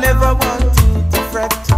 never want to fret.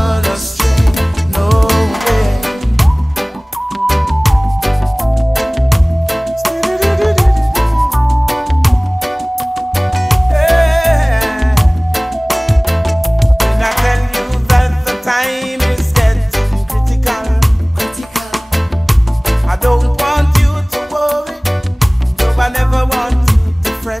I never want to fret.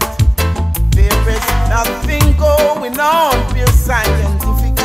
There is nothing going on, pure scientific.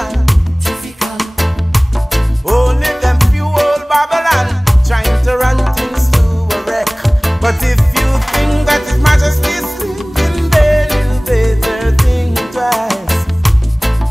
Only them few old Babylon trying to run things to a wreck. But if you think that His Majesty's sleeping, then you better think twice.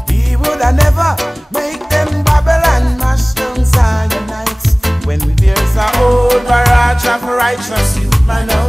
He would have never make them Babylon mash down Zionites when there's a old barrage of righteous man.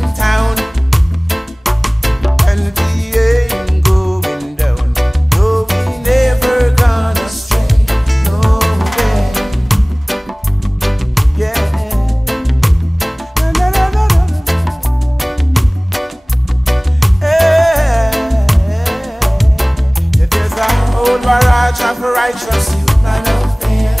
I try for righteous, you might not fail.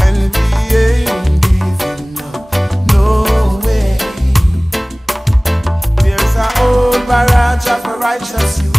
And we ain't giving up, no way. There's an old barrage for righteous, you